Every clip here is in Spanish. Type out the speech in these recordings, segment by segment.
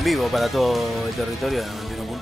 en vivo para todo el territorio de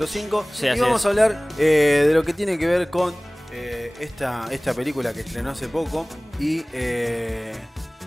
91.5. Sí, y vamos es. a hablar eh, de lo que tiene que ver con eh, esta, esta película que estrenó hace poco y eh,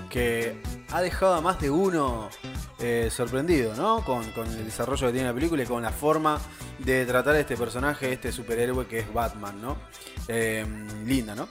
que ha dejado a más de uno sorprendido, ¿no? Con, con el desarrollo que tiene la película y con la forma de tratar a este personaje, este superhéroe que es Batman, ¿no? Linda, ¿no?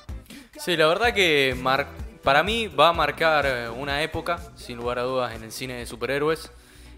Sí, la verdad que mar- para mí va a marcar una época, sin lugar a dudas, en el cine de superhéroes.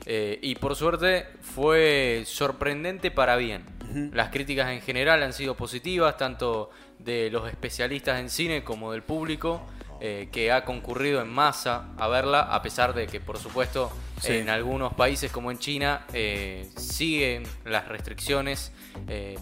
Eh, y por suerte fue sorprendente para bien. Las críticas en general han sido positivas, tanto de los especialistas en cine como del público, eh, que ha concurrido en masa a verla, a pesar de que, por supuesto, Sí. en algunos países como en China eh, siguen las restricciones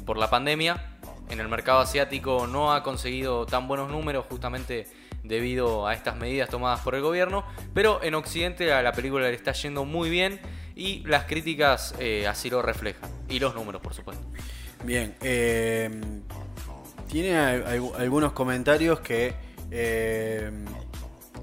por la pandemia. En el mercado asiático no ha conseguido tan buenos números justamente debido a estas medidas tomadas por el gobierno, pero en Occidente a la película le está yendo muy bien y las críticas eh, así lo reflejan. Y los números, por supuesto. Bien, eh, tiene al- al- algunos comentarios que eh,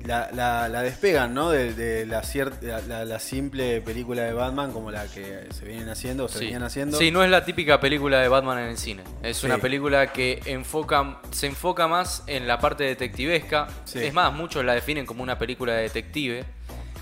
la, la- la despegan, ¿no? De, de la, cier- la, simple película de Batman como la que se vienen haciendo, o se Sí. venían haciendo. Sí, no es la típica película de Batman en el cine. Es Sí. una película que enfoca, se enfoca más en la parte detectivesca. Sí. Es más, muchos la definen como una película de detective,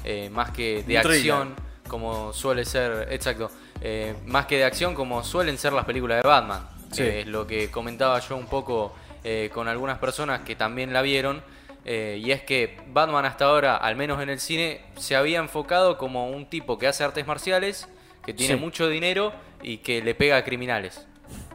eh, más que de Un thriller. acción, como suele ser, exacto, eh, más que de acción como suelen ser las películas de Batman. Eh, es lo que comentaba yo un poco eh, con algunas personas que también la vieron. Eh, y es que Batman hasta ahora, al menos en el cine, se había enfocado como un tipo que hace artes marciales, que tiene Sí. mucho dinero y que le pega a criminales.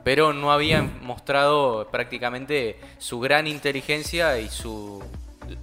Pero no habían mostrado prácticamente su gran inteligencia y su,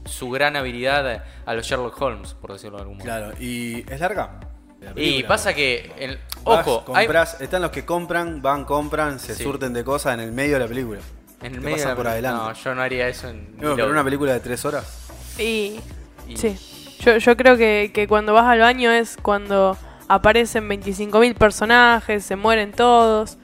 su gran habilidad a los Sherlock Holmes, por decirlo de algún modo. Claro, y es larga. la Y pasa que, el- Vas, ojo, hay- comprás- están los que compran, van, compran, se Sí. surten de cosas en el medio de la película. En el te medio de la por adelante. No, yo no haría eso en No, pero una película de tres horas. Y Y- sí, yo, yo creo que, que cuando vas al baño es cuando aparecen 25.000 personajes, se mueren todos.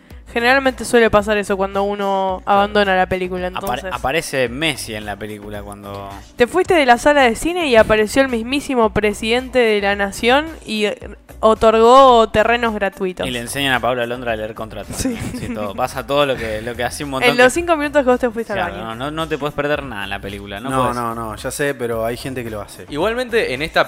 Generalmente suele pasar eso cuando uno abandona la película. Apare- Entonces, aparece Messi en la película cuando. te fuiste de la sala de cine y apareció el mismísimo presidente de la nación y eh, otorgó terrenos gratuitos. Y le enseñan a Pablo Alondra a leer contratos. Sí. Sí, todo. Pasa todo lo que, lo que hace un montón. En los cinco minutos que vos te fuiste Claro, al baño. no, no, no te puedes perder nada en la película. No, No, podés. no, no, ya sé, pero hay gente que lo hace. Igualmente, en esta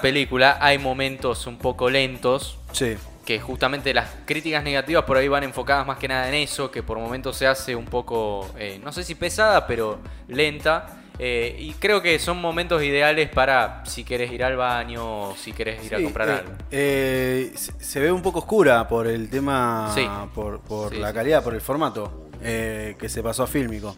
película hay momentos un poco lentos, Sí. Que justamente las críticas negativas por ahí van enfocadas más que nada en eso, que por momentos se hace un poco, eh, no sé si pesada, pero lenta. eh, y creo que son momentos ideales para si querés ir al baño o si querés ir a comprar eh, algo. eh, se ve un poco oscura por el tema, Sí. por, por Sí, la calidad, por el formato, que se pasó a fílmico.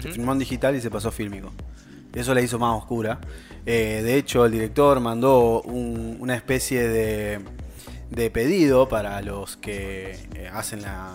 Se filmó en digital y se pasó a fílmico. Eso la hizo más oscura. De hecho, el director mandó un- una especie de, de pedido para los que eh, hacen la...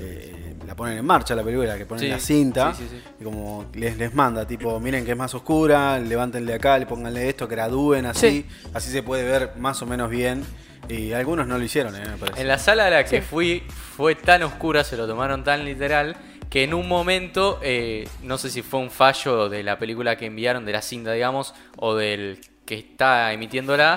eh, la ponen en marcha la película, que ponen Sí, la cinta, sí, sí, sí. y como les, les manda, tipo, miren que es más oscura, levántenle acá, le pónganle esto, gradúen así, así se puede ver más o menos bien. Y algunos no lo hicieron, eh, me parece. En la sala a la que Sí. fui fue tan oscura, se lo tomaron tan literal, que en un momento, eh, no sé si fue un fallo de la película que enviaron, de la cinta, digamos, o del que está emitiéndola,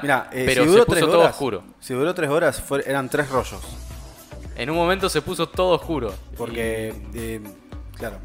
Mira, eh, pero si se duró puso tres todo horas, oscuro. Si duró tres horas, fue- eran tres rollos. En un momento se puso todo oscuro. Porque, eh, claro.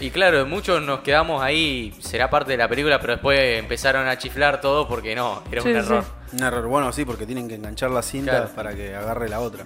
Y, claro, muchos nos quedamos ahí, será parte de la película, pero después empezaron a chiflar todo porque no, era Sí, un sí. error. Un error, bueno, sí, porque tienen que enganchar la cinta Claro. para que agarre la otra.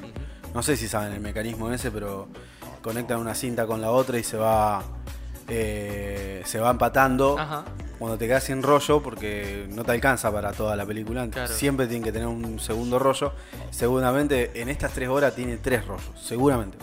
No sé si saben el mecanismo ese, pero conectan una cinta con la otra y se va eh, se va empatando Ajá. Cuando te quedas sin rollo porque no te alcanza para toda la película. Claro. Siempre tienen que tener un segundo rollo. Seguramente en estas tres horas tiene tres rollos, seguramente.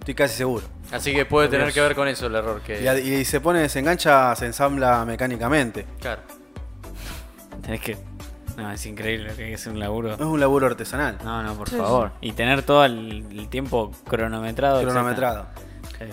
Estoy casi seguro. Así que puede tener que ver con eso el error que... Y, se pone, se engancha, se ensambla mecánicamente. Claro. Tenés que. No, es increíble que es un laburo. No es un laburo artesanal, No, no, por Sí, favor. Y tener todo el, el tiempo cronometrado. cronometrado.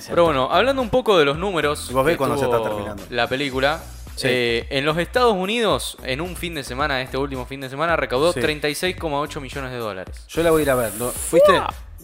Pero bueno, hablando un poco de los números. Y vos ves cuando se está terminando. La película. Sí. eh, en los Estados Unidos, en un fin de semana, este último fin de semana, recaudó Sí. 36,8 millones de dólares. Yo la voy a ir a ver. ¿no? ¿Fuiste?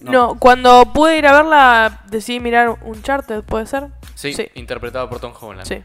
No. cuando pude ir a verla decidí mirar un charter, ¿puede ser? Sí, Sí. interpretado por Tom Holland. Sí,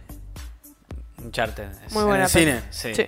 Uncharted. muy ¿En buena el peli. cine? Sí. Sí.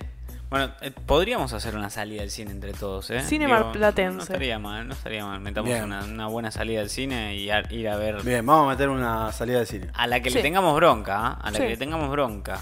Bueno, eh, podríamos hacer una salida al cine entre todos, ¿eh? Cine Digo, marplatense. No estaría mal, no estaría mal. Metamos una, una buena salida al cine y a- ir a ver. Bien, vamos a meter una salida de cine. A la que Sí. le tengamos bronca, ¿ah? A la Sí. que le tengamos bronca.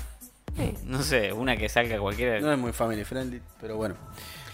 Sí. No sé, una que salga cualquiera. No es muy family friendly, pero bueno.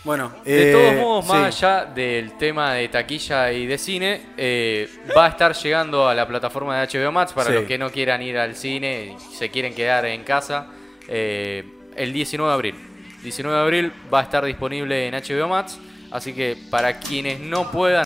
Bueno, De eh, todos modos, más sí. allá del tema de taquilla y de cine, eh, va a estar llegando a la plataforma de HBO Max para Sí. los que no quieran ir al cine y se quieren quedar en casa. eh, el 19 de abril. 19 de abril va a estar disponible en HBO Max. Así que para quienes no puedan